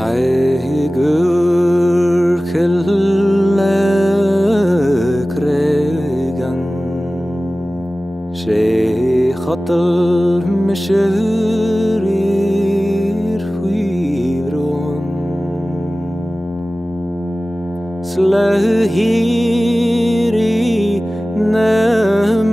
Aigur kille kregan She khatal mishirir huivron Slahiri ne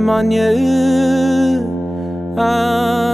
manye Ane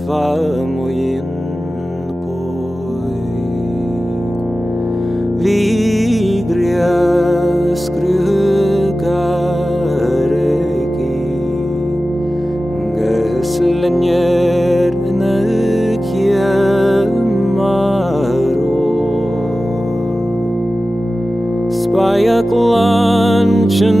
spayak luncheon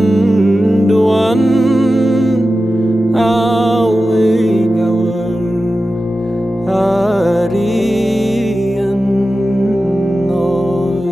duan awi gawar arian noi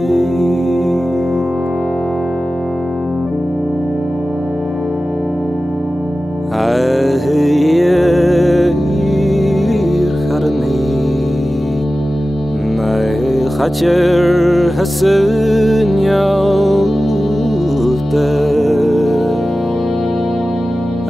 Khacher hasun yalta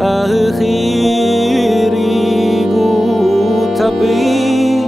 Ahiri gu tabi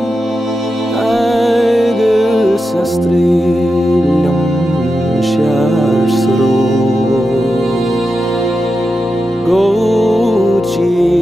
Agus astrilum shar sro Gochir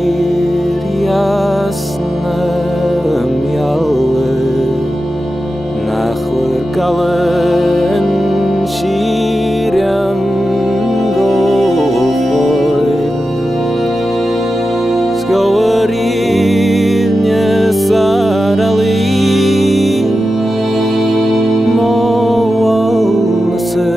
Nachwer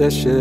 Nestashe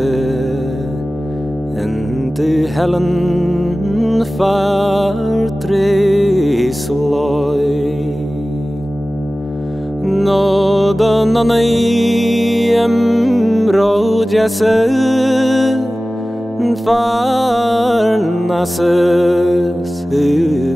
Ente Helen far Fartresloi No donanai em rojase Farnases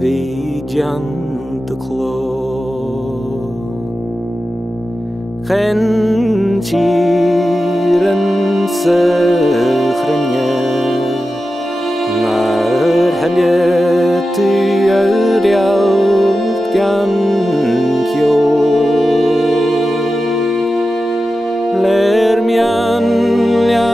vi jant klo Gen chiren se chrenne Naar